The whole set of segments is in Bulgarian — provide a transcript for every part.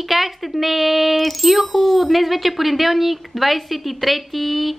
всички, как сте днес? Юху! Днес вече е понеделник, 23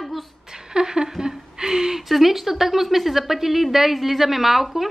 август. С нечето тъкмо сме се запътили да излизаме малко.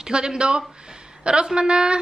Ще ходим до Росмана,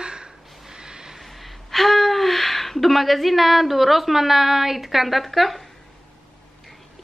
до магазина, до Росмана и така нататък.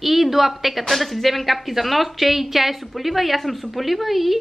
И до аптеката да си вземем капки за нос, че и тя е суполива, и аз съм суполива и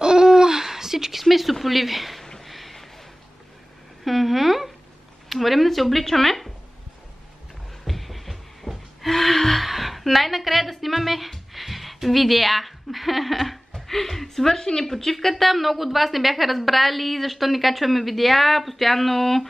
О, всички сме суполиви. Време да се обличаме. Най-накрая да снимаме видеа. Свърши ни почивката. Много от вас не бяха разбрали защо не качваме видеа. Постоянно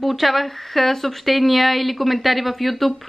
получавах съобщения или коментари в YouTube.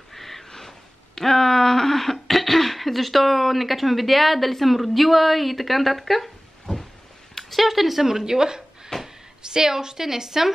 Защо не качваме видеа, дали съм родила и така нататък. Все още не съм родила. Все още не съм.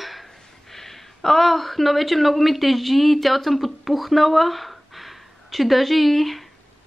Ох, но вече много ми тежи. Цялото съм подпухнала. Че даже и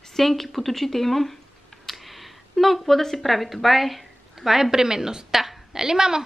сенки под очите имам. Но какво да се прави? Това е, това е бременността. Нали, мамо?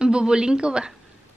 Боболинкова.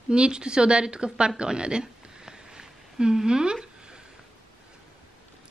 Ничето се удари тук в парка оня ден.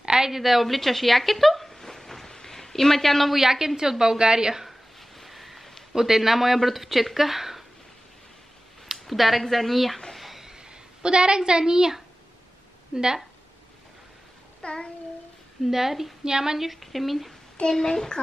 Айде да обличаш якето. Има тя ново якенце от България. От една моя братовчетка. Подарък за Ния. Подарък за Ния. Да. Дари. Няма нищо, ще мине. Теменка.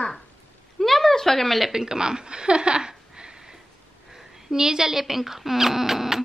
Няма да слагаме лепенка, мама. Не е за лепенка. Върнахме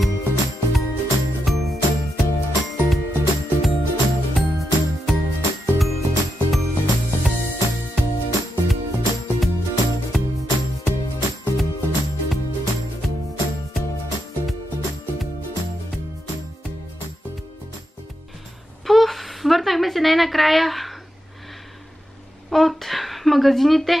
магазините.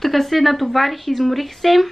Така се натоварих, изморих се.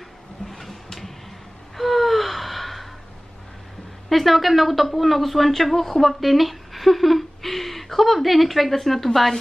Днес наука е много топло, много слънчево. Хубав ден е. Хубав ден е човек да се натовари.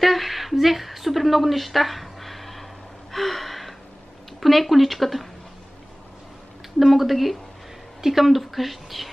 Та, взех супер много неща. Поне количката. Да мога да ги тикам до вкъщи.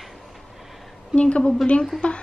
Нинка Боболинкова.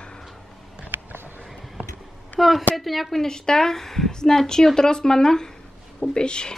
О, ето някои неща. Значи от Росмана. Какво беше?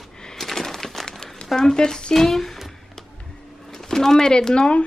Памперси. Номер едно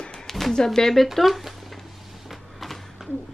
за бебето.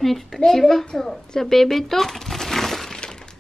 Ето такива. Бебето. За бебето.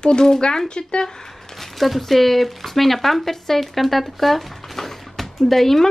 Подлоганчета. Като се сменя памперса и така нататък. Да има.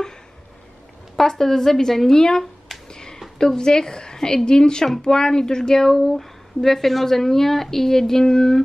Паста за зъби за Ния. Тук взех един шампуан и душгел, две в едно за Ния и един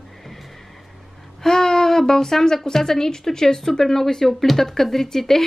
а, балсам за коса за ничето, че е супер много и се оплитат кадриците.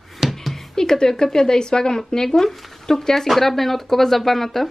и като я къпя да изслагам от него. Тук тя си грабна едно такова за ваната,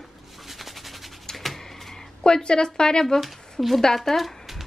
което се разтваря в водата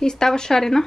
и става шарена.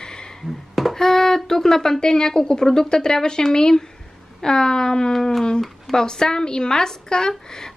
а, тук на Пантен няколко продукта трябваше ми ам, балсам и маска,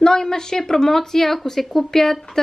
но имаше промоция, ако се купят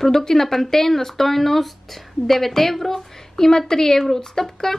продукти на Пантен на стойност 9 евро, има 3 евро отстъпка,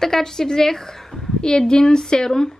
така че си взех и един серум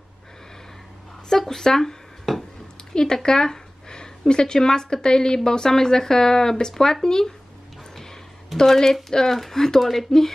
за коса. И така, мисля, че маската или балсама издаха безплатни. Туалет, туалетни,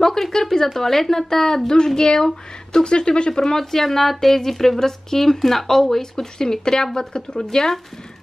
мокри кърпи за туалетната, душ гел. Тук също имаше промоция на тези превръзки на Always, които ще ми трябват като родя.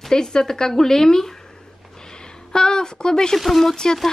Тези са така големи. А, в кое беше промоцията?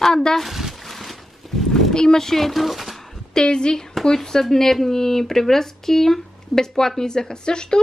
А, да. Имаше ето тези, които са дневни превръзки. Безплатни заха също.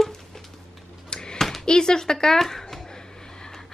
И също така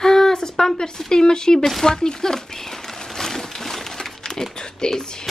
а, с памперсите имаше и безплатни кърпи. Ето тези.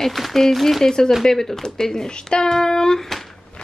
Ето тези. Те са за бебето тук тези неща.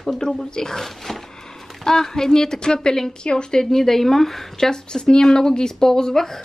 От друго взех. А, едни е такива пеленки, още едни да имам. Част с ние много ги използвах.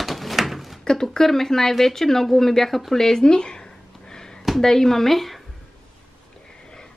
Като кърмех най-вече, много ми бяха полезни. Да имаме.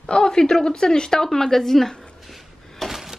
Оф, и другото са неща от магазина.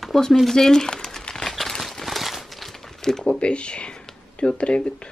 Какво сме взели? Какво беше? Ти от ревето.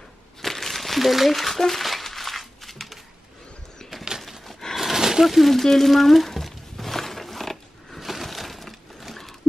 Бележка. Какво сме взели, мамо?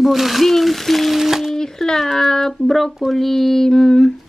боровинки, хляб, броколи,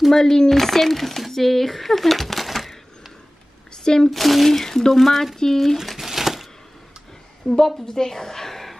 малини, семки си взех. Семки, домати, боб взех.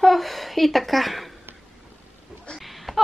Оф, и така.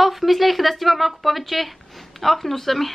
Оф, мислех да снимам малко повече. Оф, носа ми.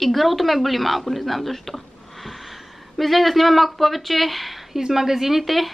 И гърлото ме боли малко, не знам защо. Мислех да снимам малко повече из магазините.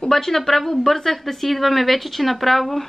Обаче направо бързах да си идваме вече, че направо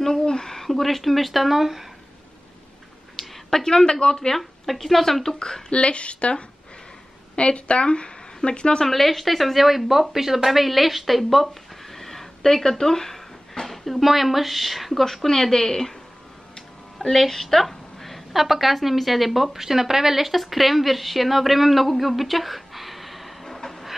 много горещо ми е. Пак имам да готвя. Накиснал съм тук леща. Ето там. Накиснал съм леща и съм взела и боб. И ще направя и леща и боб. Тъй като моя мъж Гошко не яде леща. А пък аз не ми се боб. Ще направя леща с крем вирши. Едно време много ги обичах.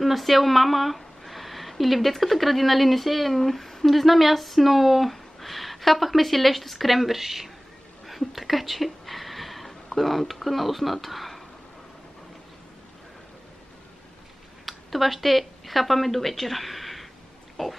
на село мама или в детската градина ли не се, не знам аз, но хапахме си леща с кремверши. така че, кой имам тук на устната? Това ще хапаме до вечера. Оф.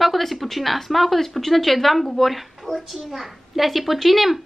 Малко да си почина аз. Малко да си почина, че едва говоря. Почина. Да си починем.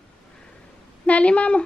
Нали, мамо?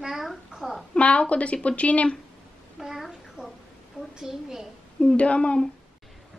Малко. Малко да си починем. Малко. Почине. Да, мамо.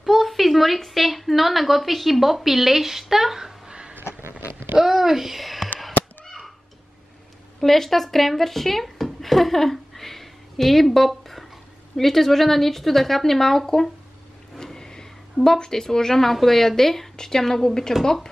Пуф, изморих се, но наготвих и боб и леща. Ой. Леща с кремверши. и боб. И ще сложа на ничето да хапне малко. Боб ще сложа малко да яде, че тя много обича боб.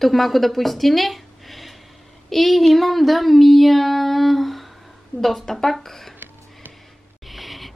Тук малко да поистине. И имам да мия доста пак.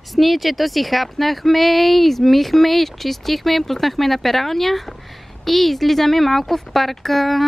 Сничето си хапнахме, измихме, изчистихме, пуснахме на пералня и излизаме малко в парка.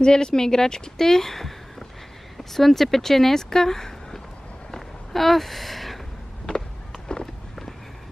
Взели сме играчките. Слънце пече днеска.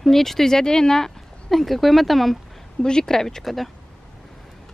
Ничето изяде една... Какво има там? Божи кравичка, да.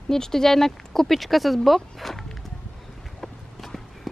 Ничето изяде една купичка с боб.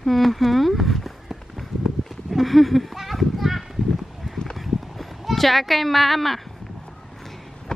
Чакай, мама.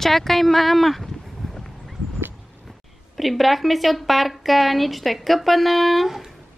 Чакай, мама. Прибрахме се от парка. Ничето е къпана.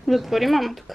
Затвори мама тук.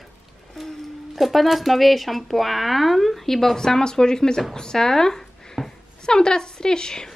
Къпана с новия шампуан. И балсама сложихме за коса. Само трябва да се среши.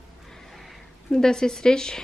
да се среши.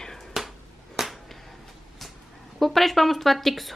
Какво правиш, мамо, с това тиксо?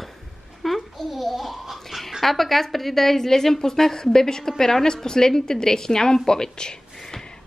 А пък аз преди да излезем пуснах бебешка пералня с последните дрехи. Нямам повече.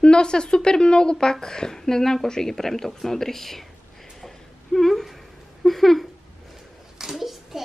Но са супер много пак. Не знам какво ще ги правим толкова много дрехи. Вижте.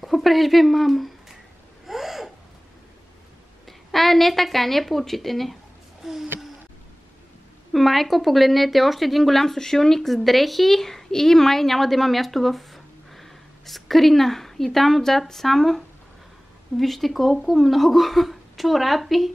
Какво правиш бе, мамо? А, не така, не по очите, не. Майко, погледнете, още един голям сушилник с дрехи и май няма да има място в скрина. И там отзад само вижте колко много чорапи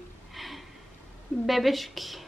бебешки.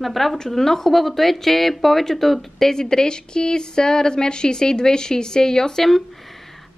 Направо чудо. Но хубавото е, че повечето от тези дрежки са размер 62-68,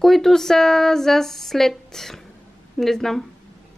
които са за след, не знам,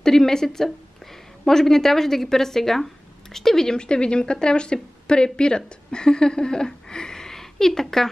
3 месеца. Може би не трябваше да ги пера сега. Ще видим, ще видим. Като трябваше да се препират. И така.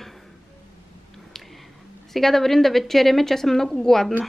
Сега да вървим да вечеряме, че съм много гладна.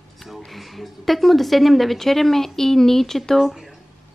Так му да седнем да вечеряме и Ничето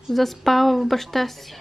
заспава в баща си.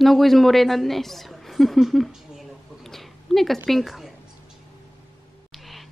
Много изморена днес. Нека спинка.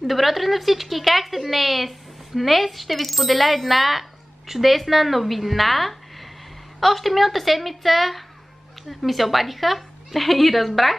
Добро утро на всички! Как сте днес? Днес ще ви споделя една чудесна новина. Още миналата седмица ми се обадиха и разбрах.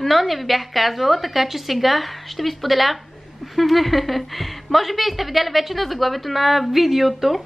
Но не ви бях казвала, така че сега ще ви споделя. Може би сте видяли вече на заглавието на видеото.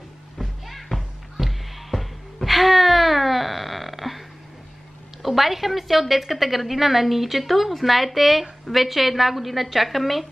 Обадиха ми се от детската градина на Ничето. Знаете, вече една година чакаме.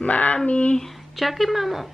Мами, чакай, мамо.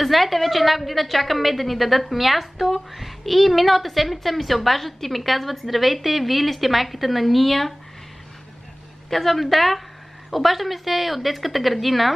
Знаете, вече една година чакаме да ни дадат място. И миналата седмица ми се обаждат и ми казват, здравейте, вие ли сте майката на Ния? Казвам, да. Обаждаме се от детската градина.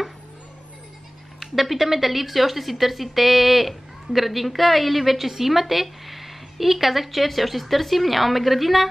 Да питаме дали все още си търсите градинка или вече си имате. И казах, че все още си търсим, нямаме градина.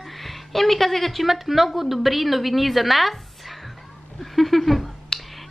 И ми казаха, че имат много добри новини за нас.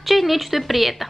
че ничето е приета.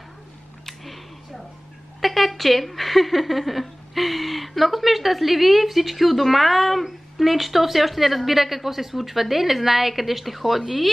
Така че, много сме щастливи, всички у дома. Нечето все още не разбира какво се случва де, не знае къде ще ходи.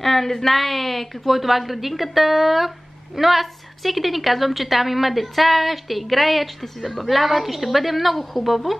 Не знае какво е това градинката. Но аз всеки ден ни казвам, че там има деца, ще играят, ще се забавляват и ще бъде много хубаво.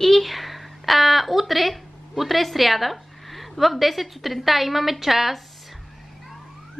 И а, утре, утре е сряда, в 10 сутринта имаме час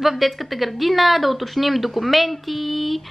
в детската градина да уточним документи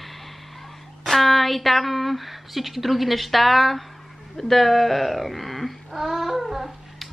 а, и там всички други неща да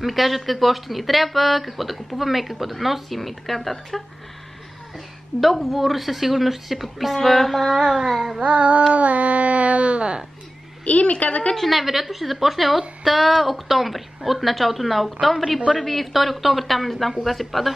ми кажат какво ще ни трябва, какво да купуваме, какво да носим и така нататък. Договор със сигурност ще се подписва. И ми казаха, че най-вероятно ще започне от а, октомври. От началото на октомври, първи и втори октомври, там не знам кога се пада.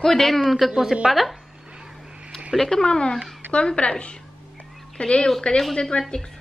Кой ден какво се пада? Полека, мамо, какво ми правиш? Къде, откъде го взе това тиксо?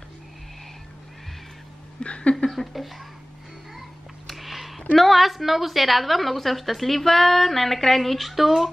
Но аз много се радвам, много съм щастлива. Най-накрая ничето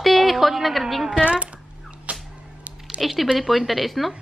ще ходи на градинка и ще бъде по-интересно.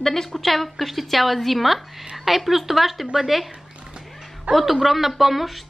Да не скучава вкъщи цяла зима. А и плюс това ще бъде от огромна помощ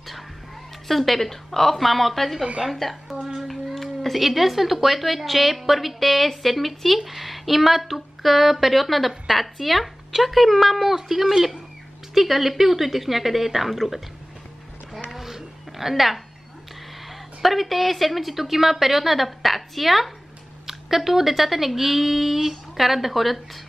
с бебето. Оф, мама, от тази възглавница. Единственото, което е, че първите седмици има тук период на адаптация. Чакай, мамо, стигаме ли? Стига, лепилото и тих някъде е там другаде. Да. Първите седмици тук има период на адаптация, като децата не ги карат да ходят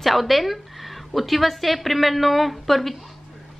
цял ден. Отива се примерно първи,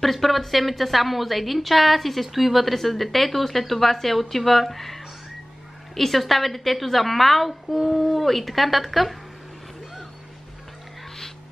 през първата седмица само за един час и се стои вътре с детето, след това се отива и се оставя детето за малко и така нататък.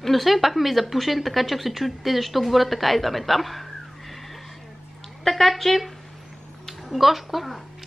Но все пак ми е запушен, така че ако се чудите защо говоря така, идвам едвам. Така че, Гошко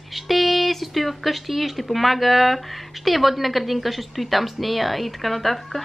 ще си стои вкъщи, ще помага, ще я води на градинка, ще стои там с нея и така нататък.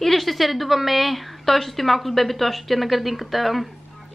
Или ще се редуваме, той ще стои малко с бебето, аз ще отида на градинката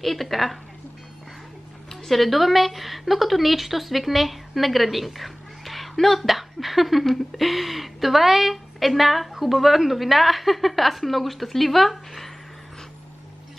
и така. Се редуваме, докато ничето свикне на градинка. Но да, това е една хубава новина. Аз съм много щастлива.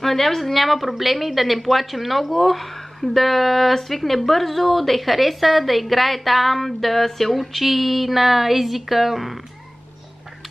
Надявам се да няма проблеми, да не плаче много, да свикне бързо, да й хареса, да играе там, да се учи на езика,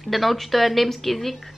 да научи този немски език.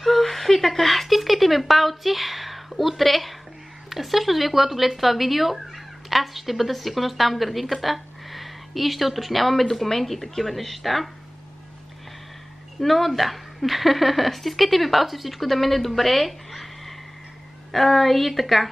Уф, и така, стискайте ми палци. Утре, всъщност вие когато гледате това видео, аз ще бъда сигурност там в градинката и ще уточняваме документи и такива неща. Но да, стискайте ми палци всичко да мине добре а, и така.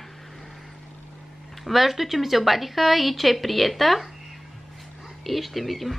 Важното е, че ми се обадиха и че е приета и ще видим.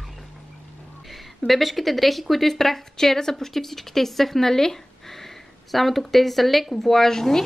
Бебешките дрехи, които изпрах вчера, са почти всичките изсъхнали. Само тук тези са леко влажни.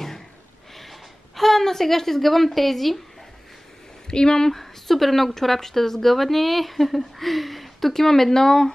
А, но сега ще сгъвам тези. Имам супер много чорапчета за сгъване. тук имам едно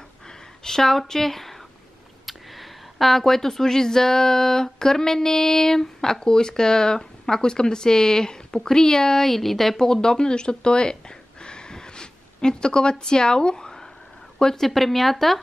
шалче, а, което служи за кърмене, ако, иска, ако искам да се покрия или да е по-удобно, защото то е ето такова цяло, което се премята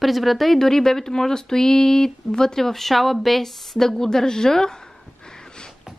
през врата и дори бебето може да стои вътре в шала без да го държа.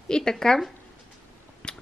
И така.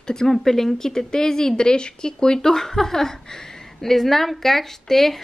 Тук имам пеленките тези и дрежки, които не знам как ще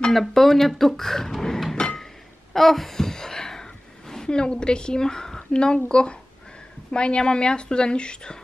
напълня тук. Оф, много дрехи има. Много. Май няма място за нищо.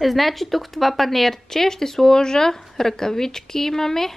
Значи тук в това панерче ще сложа ръкавички имаме.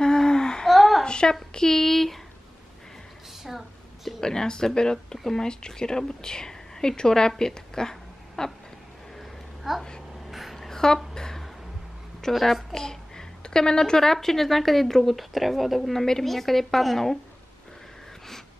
А, шапки. Типа няма съберат тук майсчики работи. И чорапи е така. Хоп. Хоп. Чорапки. Тук има едно чорапче, не знам къде е другото. Трябва да го намерим някъде е паднало.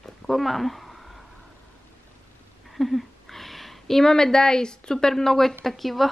Какво мамо? Имаме, да, и супер много е такива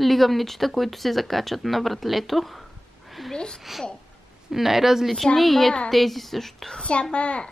лигавничета, които се закачат на вратлето. Вижте. Най-различни и ето тези също. Сама.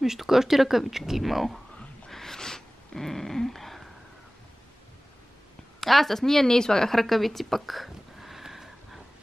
Виж, тук още ръкавички имало. Аз с ние не излагах ръкавици пък.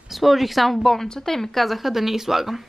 Сложих само в болницата и ми казаха да не излагам.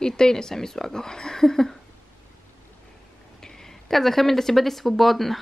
И тъй не съм излагала. Казаха ми да си бъде свободна.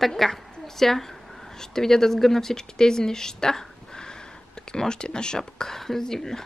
Така, сега ще видя да сгъна всички тези неща. Тук има още една шапка зимна.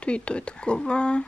То и то е такова.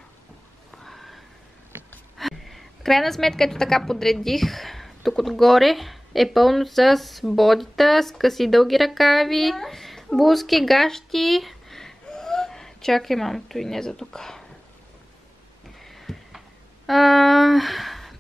Крайна сметка, ето така подредих. Тук отгоре е пълно с бодита, с къси дълги ръкави, бузки, гащи. Чакай, мамото и не за тук. А,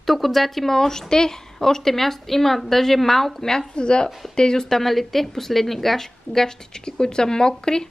тук отзад има още, още място, има даже малко място за тези останалите последни гащички, които са мокри.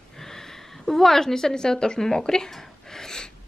Влажни са, не са точно мокри.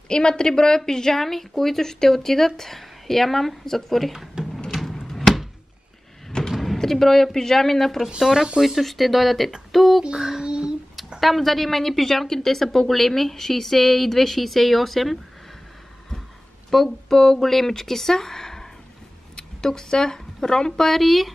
Има три броя пижами, които ще отидат. Я, мам, затвори. Три броя пижами на простора, които ще дойдат ето тук. Там отзади има едни пижамки, но те са по-големи. 62-68. По-големички са. Тук са ромпари.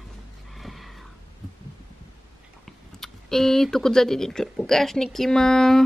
И тук отзад един чурпогашник има.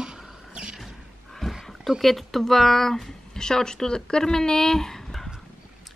Тук ето това шалчето за кърмене.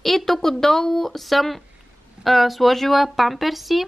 И тук отдолу съм а, сложила памперси.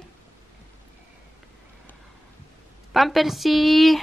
Памперси,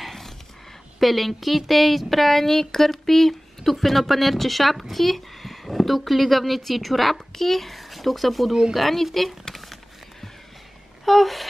пеленките избрани, кърпи. Тук в едно панерче шапки. Тук лигавници и чорапки. Тук са подлоганите. Оф,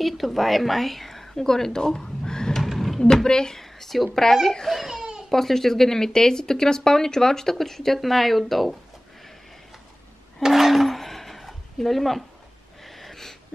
и това е май. Горе-долу. Добре си оправих. После ще сгънем и тези. Тук има спални чувалчета, които ще отидат най-отдолу. Нали, мам?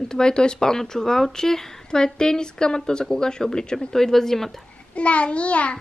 Това е той спално чувалче. Това е тениска, ама то за кога ще обличаме? Той идва зимата. Нания.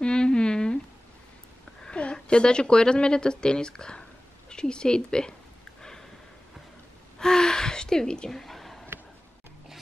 Мхм. Тя даже кой размер е тази тениска? 62. Ах, Ще видим.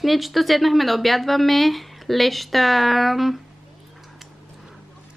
С нечето седнахме да обядваме леща.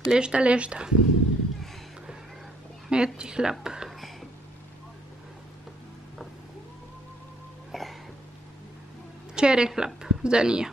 Леща, леща. Ето ти хляб. Черен хляб за ния.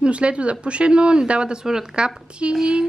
Но след запушено ни дава да сложат капки.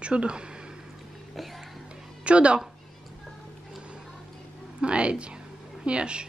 Чудо. čudo. e ješ.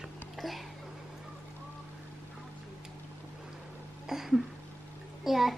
Ja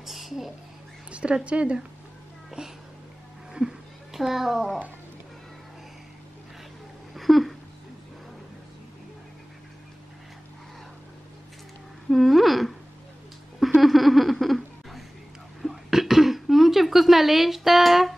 Muito vkusna lista!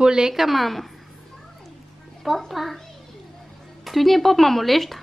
Полека, мамо. Папа. Той не е поп, мамо, леща.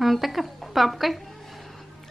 А, така, папкай.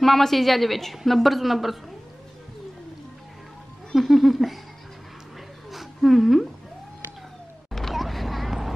Мама се изяде вече. Набързо, набързо.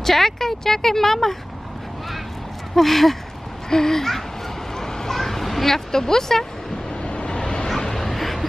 Чакай, чакай, мама. Автобуса.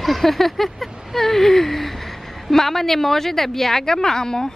Мама не може да бяга, мамо.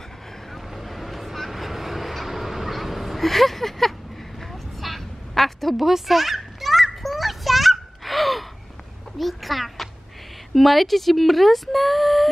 Автобуса. Пуша. Вика. Мале, че си мръсна.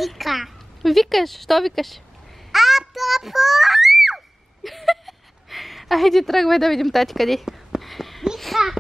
Вика. Викаш, що викаш? Автобус. Айде, тръгвай да видим тати къде. Вика.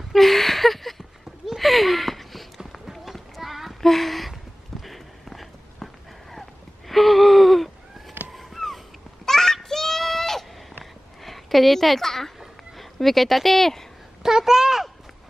Тати. Къде е тати? Вика. Викай, тате, Тате.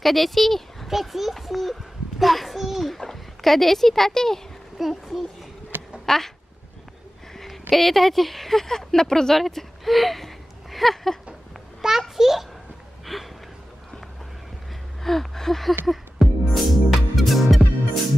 къде си? Теси си. Теси. Къде си, тате? Теси. А, къде е тати? На прозореца. Тати.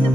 Não,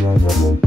não, não, não.